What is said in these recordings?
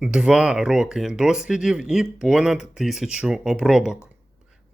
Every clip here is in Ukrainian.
Два роки дослідів і понад тисячу обробок.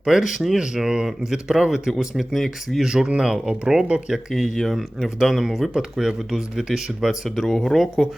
Перш ніж е, відправити у смітник свій журнал обробок, який е, в даному випадку я веду з 2022 року,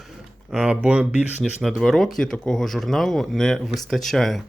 а, бо більш ніж на два роки такого журналу не вистачає.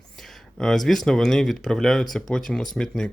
Звісно, вони відправляються потім у смітник.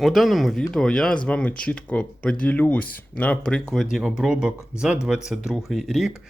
У даному відео я з вами чітко поділюсь на прикладі обробок за 2022 рік.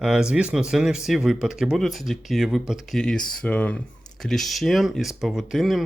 Е, Звісно, це не всі випадки. Будуть тільки випадки із е, кліщем, із павутинним,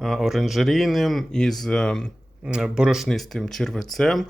е, оранжерійним, із борошнистим червецем,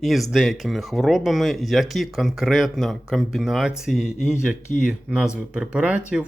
і з деякими хворобами, які конкретно комбінації і які назви препаратів,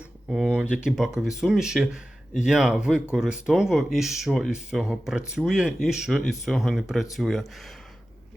які бакові суміші я використовував, і що із цього працює, і що із цього не працює.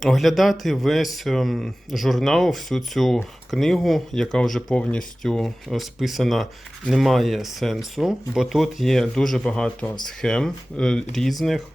Оглядати весь ем, журнал, всю цю книгу, яка вже повністю е, списана, немає сенсу, бо тут є дуже багато схем е, різних,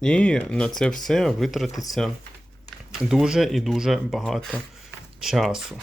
і на це все витратиться дуже і дуже багато часу.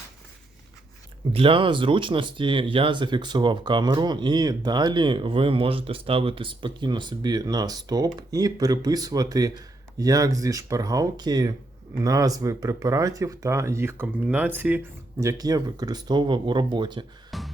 Для зручності я зафіксував камеру, і далі ви можете ставити спокійно собі на стоп і переписувати, як зі шпаргалки назви препаратів та їх комбінації, які я використовував у роботі.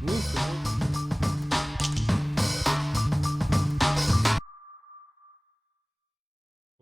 Ну,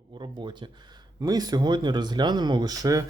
у роботі. Ми сьогодні розглянемо лише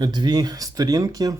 дві сторінки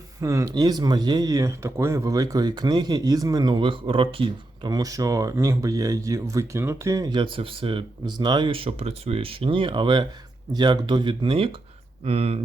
із моєї такої великої книги із минулих років. Тому що міг би я її викинути, я це все знаю, що працює, що ні, але як довідник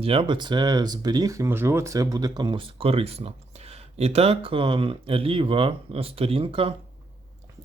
я би це зберіг і, можливо, це буде комусь корисно. І так, ем, ліва сторінка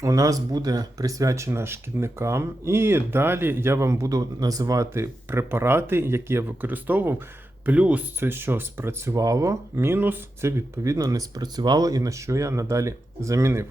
у нас буде присвячена шкідникам, і далі я вам буду називати препарати, які я використовував. Плюс це що спрацювало, мінус це відповідно не спрацювало і на що я надалі замінив.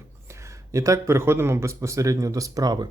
І так переходимо безпосередньо до справи.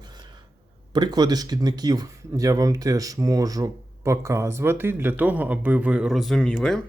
Приклади шкідників я вам теж можу показувати для того, аби ви розуміли,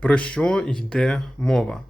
про що йде мова.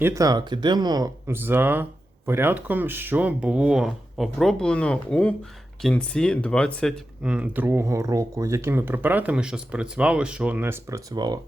І так, йдемо за порядком, що було оброблено у кінці 2022 року. Якими препаратами що спрацювало, що не спрацювало.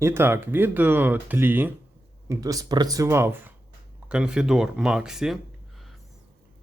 І так, від е, тлі спрацював конфідор Максі.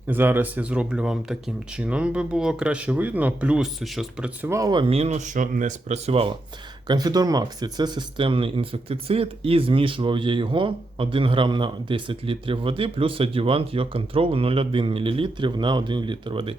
Зараз я зроблю вам таким чином, би було краще видно. Плюс що спрацювало, мінус що не спрацювало. Конфідор Максі це системний інсектицид, і змішував я його 1 грам на 10 літрів води, плюс адювант його контролу 0,1 мл на 1 літр води.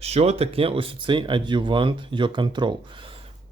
Що таке ось цей адювант Йоконтрол?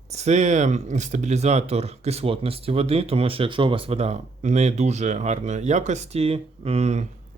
Це стабілізатор кислотності води, тому що якщо у вас вода не дуже гарної якості,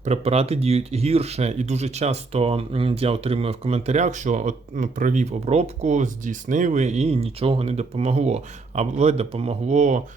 препарати діють гірше, і дуже часто я отримую в коментарях, що от ну, провів обробку, здійснили і нічого не допомогло. Але допомогло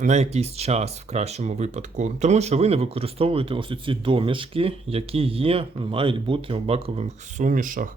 на якийсь час в кращому випадку, тому що ви не використовуєте ось ці домішки, які є, мають бути у бакових сумішах.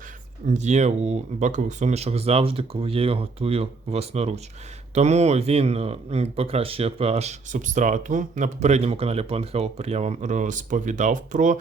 Є у бакових сумішах завжди, коли я його готую власноруч. Тому він е, покращує pH субстрату. На попередньому каналі Plant Helper я вам розповідав про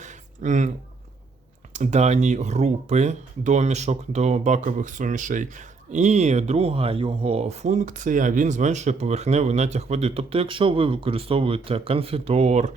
дані групи домішок до бакових сумішей. І друга його функція він зменшує поверхневий натяг води. Тобто, якщо ви використовуєте конфітор,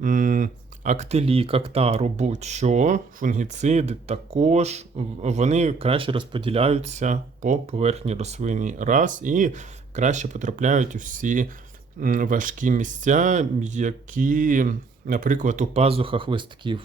м, актилік, актару, будь-що, фунгіциди також вони краще розподіляються по поверхні рослини раз і краще потрапляють у всі важкі місця, які, наприклад, у пазухах листків.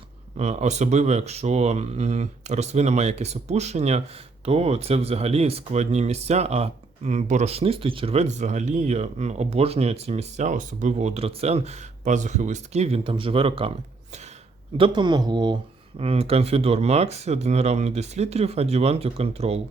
Особливо, якщо рослина має якесь опушення, то це взагалі складні місця, а борошнистий червець взагалі обожнює ці місця, особливо у драцен, пазухи листків, він там живе роками. Допомогло. Конфідор Макс, 1 грам на 10 літрів, адювант контрол.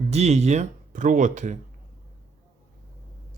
Діє проти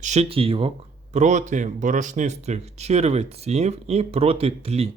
щитівок, проти борошнистих червеців і проти тлі.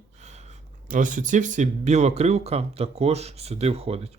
Ось ці всі білокрилка також сюди входить.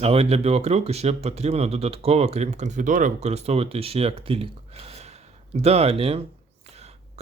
Але для білокрилки ще потрібно додатково, крім конфідора, використовувати ще як тилік. Далі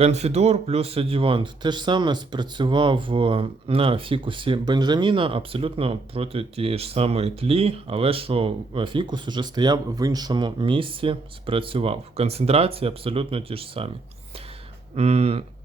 Конфідор плюс адювант. Те ж саме спрацював е, на фікусі Бенджаміна абсолютно проти тієї ж самої тлі, але що е, фікус уже стояв в іншому місці, спрацював. Концентрації абсолютно ті ж самі.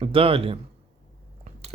Далі.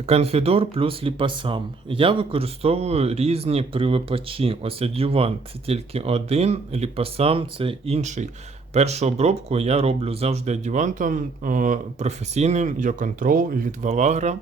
Конфідор плюс ліпасам. Я використовую різні прилипачі. Ось адювант це тільки один, ліпасам це інший. Першу обробку я роблю завжди адювантом е, професійним Йоконтрол від Валагра,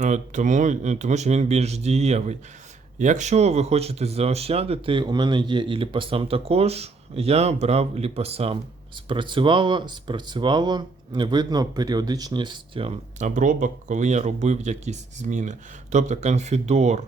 е, тому, тому що він більш дієвий. Якщо ви хочете заощадити, у мене є і ліпасам також. Я брав ліпасам. Спрацювало, спрацювало. Видно періодичність е, обробок, коли я робив якісь зміни. Тобто конфідор,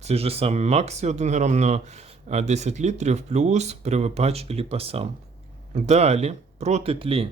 цей же самий Максі 1 грам на е, 10 літрів, плюс прилипач ліпасам. Далі, проти тлі.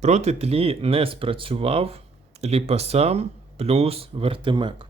Проти тлі не спрацював ліпасам плюс вертимек.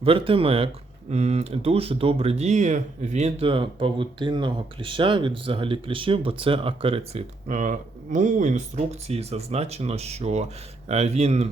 Вертимек дуже добре діє від павутинного кліща, від взагалі кліщів, бо це акарицид. Е, У інструкції зазначено, що е, він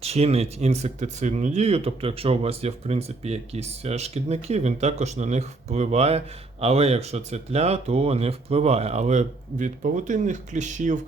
чинить інсектицидну дію, тобто, якщо у вас є в принципі якісь е, шкідники, він також на них впливає. Але якщо це тля, то не впливає. Але від павутинних кліщів,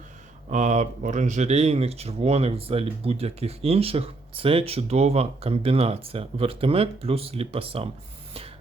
оранжерейних, червоних, взагалі будь-яких інших, це чудова комбінація. Вертимек плюс ліпасам.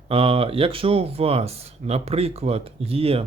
А, якщо у вас, наприклад, є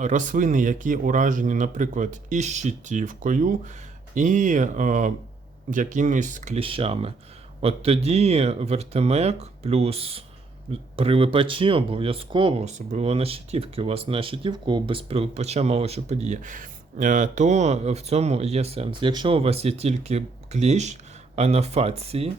рослини, які уражені, наприклад, і щитівкою, і якимись кліщами, от тоді вертимек плюс Прилипачі обов'язково, особливо на щитівки. У вас на щитівку без прилипача мало що подіє. Е, То в цьому є сенс. Якщо у вас є тільки кліщ, а на фації,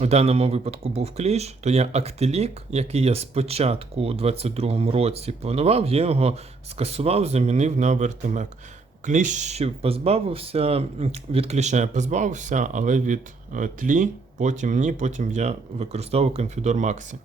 в даному випадку був кліщ, то я актилік, який я спочатку у 22-му році планував, я його скасував, замінив на вертимек. Кліщ позбавився, від кліща я позбавився, але від е, тлі потім ні, потім я використовував конфідор Максі.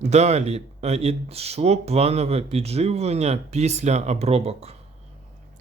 Далі е, йшло планове підживлення після обробок.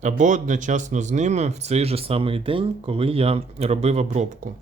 Або одночасно з ними в цей же самий день, коли я робив обробку.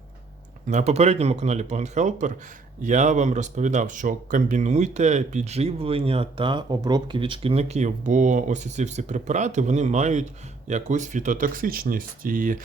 На попередньому каналі Plant Helper я вам розповідав, що комбінуйте підживлення та обробки від шкідників, бо ось ці всі препарати вони мають якусь фітотоксичність. І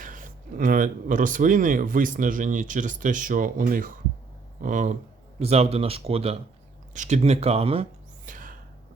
е, рослини виснажені через те, що у них е, завдана шкода шкідниками.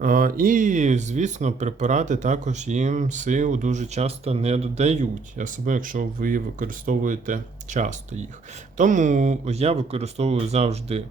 Е, І, звісно, препарати також їм сил дуже часто не додають, особливо якщо ви використовуєте часто їх. Тому я використовую завжди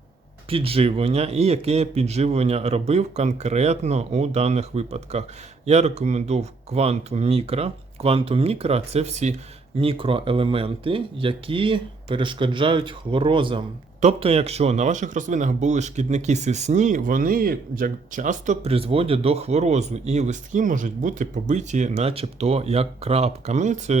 підживлення, і яке підживлення робив конкретно у даних випадках. Я рекомендував Quantum Micro. Quantum Micro – це всі мікроелементи, які перешкоджають хлорозам. Тобто, якщо на ваших рослинах були шкідники сисні, вони як часто призводять до хлорозу, і листки можуть бути побиті, начебто як крапками. Це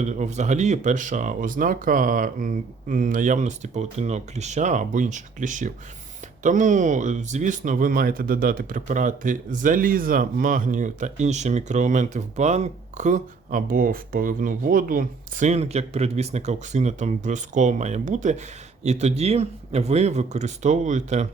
взагалі перша ознака наявності павутинного кліща або інших кліщів. Тому, звісно, ви маєте додати препарати заліза, магнію та інші мікроелементи в банк або в поливну воду, цинк, як передвісник оксину, там обов'язково має бути. І тоді ви використовуєте.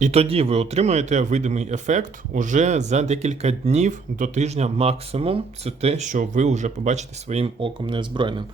І тоді ви отримаєте видимий ефект уже за декілька днів до тижня максимум. Це те, що ви вже побачите своїм оком неозброєним.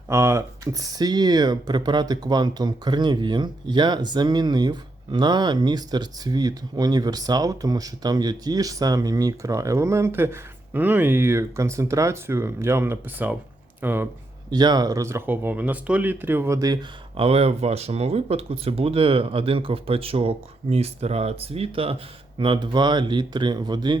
А ці препарати Quantum Carnivin я замінив на містер Цвіт Універсал, тому що там є ті ж самі мікроелементи. Ну і концентрацію я вам написав. Е, Я розраховував на 100 літрів води, але в вашому випадку це буде один ковпачок містера цвіта на 2 літри води.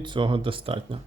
Цього достатньо.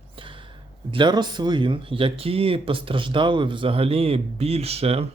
Для рослин, які постраждали взагалі більше,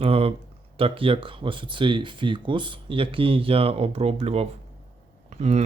е, так як ось цей фікус, який я оброблював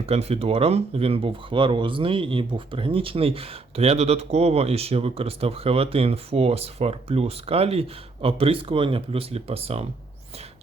конфідором, він був хлорозний і був пригнічений, то я додатково іще використав хелатин, фосфор плюс калій, оприскування плюс ліпасам.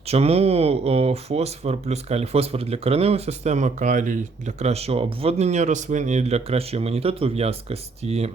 Чому фосфор плюс калій? Фосфор для кореневої системи, калій для кращого обводнення рослин і для кращого імунітету в'язкості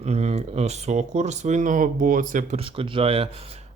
соку рослинного, бо це перешкоджає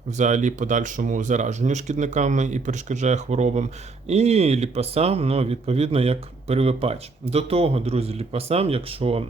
взагалі подальшому зараженню шкідниками і перешкоджає хворобам. І ліпасам, ну, відповідно, як перевипач. До того, друзі, ліпасам, якщо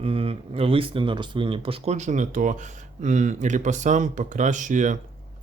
листя на рослині пошкоджене, то м, ліпасам покращує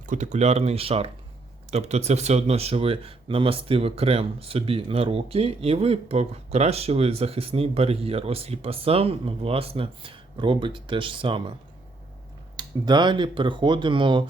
кутикулярний шар. Тобто це все одно, що ви намастили крем собі на руки, і ви покращили захисний бар'єр. Ось ліпасам, власне, робить те ж саме. Далі переходимо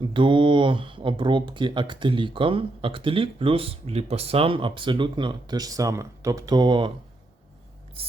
до обробки актеліком. Актелік плюс ліпосам абсолютно те ж саме. Тобто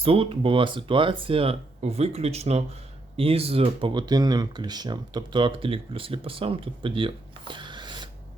тут була ситуація виключно із павутинним кліщем. Тобто актелік плюс ліпосам тут подіяв.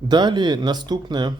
Далі наступне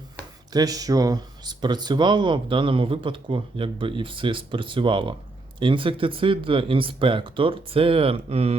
те, що спрацювало в даному випадку, якби і все спрацювало. Інсектицид інспектор це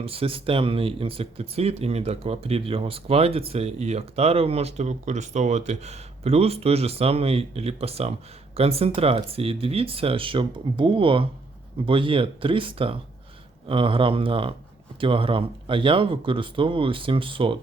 системний інсектицид, імідаквапрід в його складі, це і актари ви можете використовувати, плюс той же самий ліпосам. Концентрації дивіться, щоб було, бо є 300 е, грам на кілограм, а я використовую 700.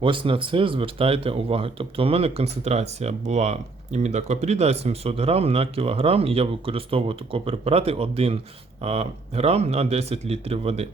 Ось на це звертайте увагу. Тобто у мене концентрація була імідаквапріда 700 грам на кілограм, я використовую такого препарати 1 а, грам на 10 літрів води.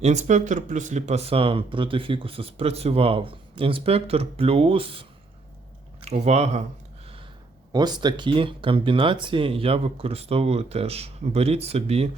Інспектор плюс ліпасам проти фікусу спрацював. Інспектор плюс увага. Ось такі комбінації я використовую теж. Беріть собі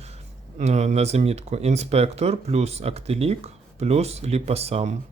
е, на замітку інспектор плюс актилік плюс ліпасам.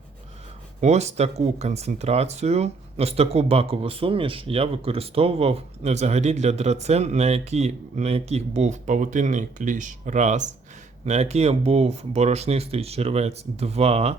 Ось таку концентрацію, ось таку бакову суміш я використовував взагалі для драцен, на, які, на яких був павутинний кліщ раз, на яких був борошнистий червець 2.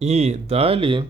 І далі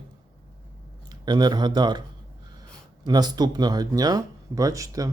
Енергодар наступного дня, бачите,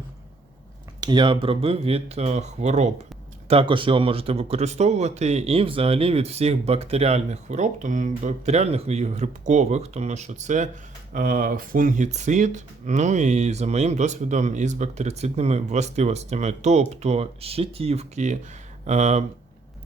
я обробив від е, хвороб. Також його можете використовувати і взагалі від всіх бактеріальних хвороб, тому бактеріальних і грибкових, тому що це е, фунгіцид, ну і за моїм досвідом із бактерицидними властивостями. Тобто щитівки, е,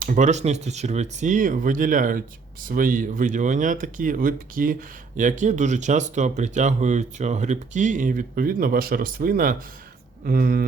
борошнисті червеці виділяють свої виділення, такі липкі, які дуже часто притягують грибки, і відповідно ваша рослина.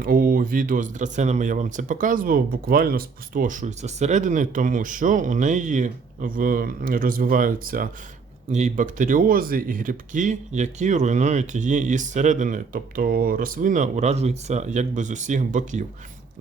У відео з драценами я вам це показував, буквально спустошується зсередини, тому що у неї розвиваються і бактеріози, і грибки, які руйнують її із середини. Тобто рослина уражується якби з усіх боків.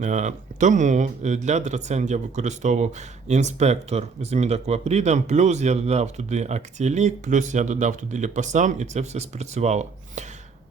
Е, Тому е, для драцен я використовував інспектор з імідаквапрідом, плюс я додав туди актілік, плюс я додав туди ліпосам, і це все спрацювало.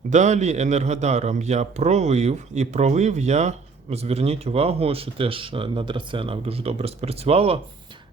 Далі енергодаром я пролив, і пролив я, зверніть увагу, що теж е, на драценах дуже добре спрацювало.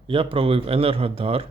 Я пролив енергодар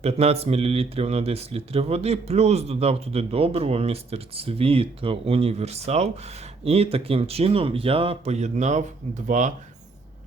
15 мл на 10 літрів води, плюс додав туди добриво, містер Цвіт Універсал. І таким чином я поєднав два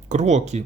кроки.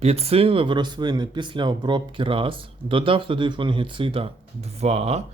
Підсилив рослини після обробки раз, додав туди фунгіцида 2,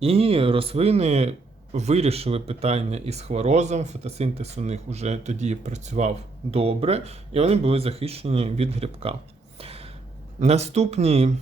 і рослини вирішили питання із хлорозом. Фотосинтез у них вже тоді працював добре, і вони були захищені від грибка. Наступні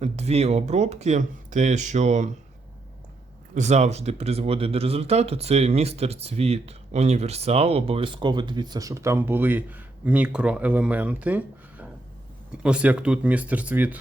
дві обробки, те, що завжди призводить до результату, це містер Цвіт Універсал. Обов'язково дивіться, щоб там були мікроелементи. Ось як тут містер Цвіт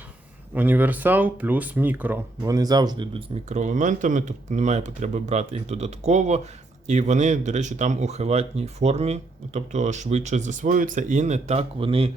Універсал плюс мікро. Вони завжди йдуть з мікроелементами, тобто немає потреби брати їх додатково. І вони, до речі, там у хелатній формі, тобто швидше засвоюються, і не так вони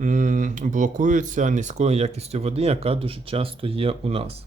м, блокуються низькою якістю води, яка дуже часто є у нас.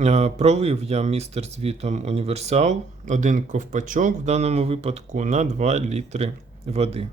Е, Пролив я містер цвітом універсал, один ковпачок в даному випадку на 2 літри води.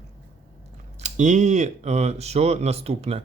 І е, що наступне?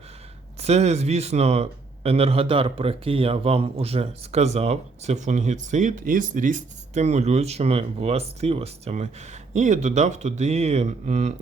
Це, звісно, енергодар, про який я вам уже сказав. Це фунгіцид із ріст-стимулюючими властивостями. І додав туди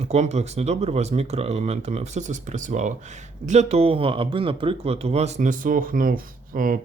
комплексне добрива з мікроелементами. Все це спрацювало. Для того, аби, наприклад, у вас не сохнув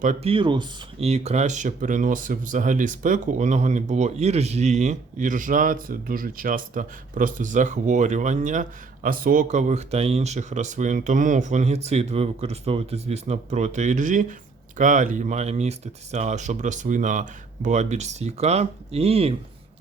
папірус і краще переносив взагалі спеку, у нього не було іржі. Іржа це дуже часто просто захворювання асокових та інших рослин. Тому фунгіцид ви використовуєте, звісно, проти іржі. калій має міститися, щоб рослина була більш стійка. І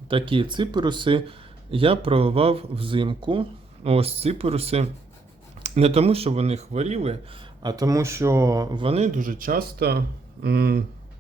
такі ципируси я проливав взимку. Ось ципируси. Не тому, що вони хворіли, а тому, що вони дуже часто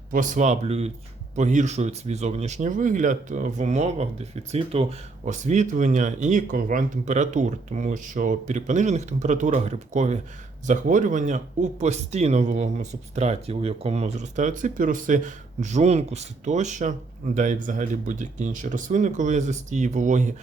послаблюють, погіршують свій зовнішній вигляд в умовах дефіциту освітлення і коливань температур, тому що при понижених температурах грибкові захворювання у постійно вологому субстраті, у якому зростають ципіруси, джункуси тощо, да і взагалі будь-які інші рослини, коли є застії вологі.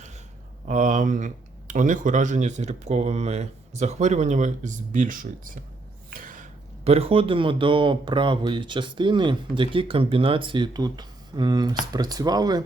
У них ураження з грибковими захворюваннями збільшується. Переходимо до правої частини, які комбінації тут спрацювали.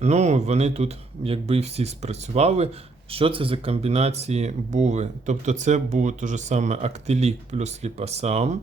Ну, вони тут, якби всі спрацювали. Що це за комбінації були? Тобто, це був те ж саме актилік плюс ліпасам.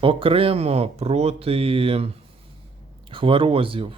Окремо проти хворозів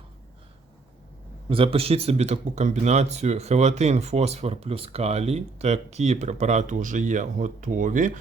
Запишіть собі таку комбінацію хелатин, фосфор плюс калій. Такі препарати вже є готові.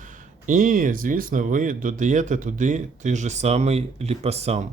І, звісно, ви додаєте туди той же самий ліпасам.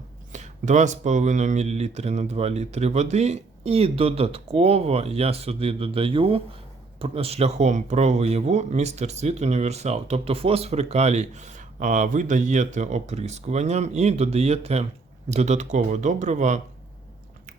2,5 мл на 2 літри води. І додатково я сюди додаю шляхом проливу містер Світ Універсал. Тобто фосфор і калій ви даєте оприскуванням і додаєте додатково добрива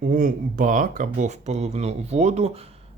у бак або в поливну воду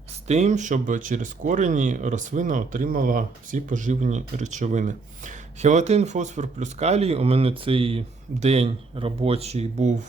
з тим, щоб через корені рослина отримала всі поживні речовини. Хелатин, фосфор плюс калій. У мене цей день робочий був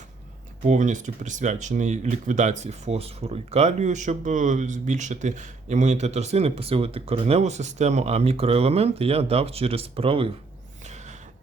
повністю присвячений ліквідації фосфору і калію, щоб е, збільшити імунітет рослини, посилити кореневу систему, а мікроелементи я дав через пролив.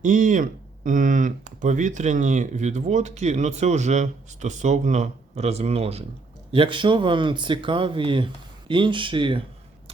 І м, повітряні відводки, ну це вже стосовно розмножень. Якщо вам цікаві інші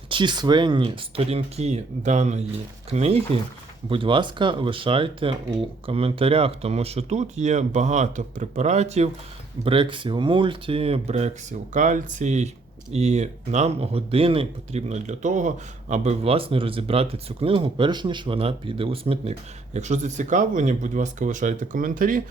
численні сторінки даної книги, будь ласка, лишайте у коментарях, тому що тут є багато препаратів: Брексіл Мульті, Брексіл Кальцій. І нам години потрібно для того, аби власне розібрати цю книгу, перш ніж вона піде у смітник. Якщо зацікавлені, будь ласка, лишайте коментарі.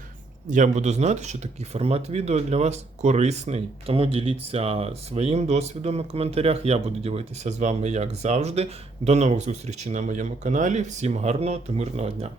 Я буду знати, що такий формат відео для вас корисний. Тому діліться своїм досвідом у коментарях. Я буду ділитися з вами як завжди. До нових зустрічей на моєму каналі. Всім гарного та мирного дня!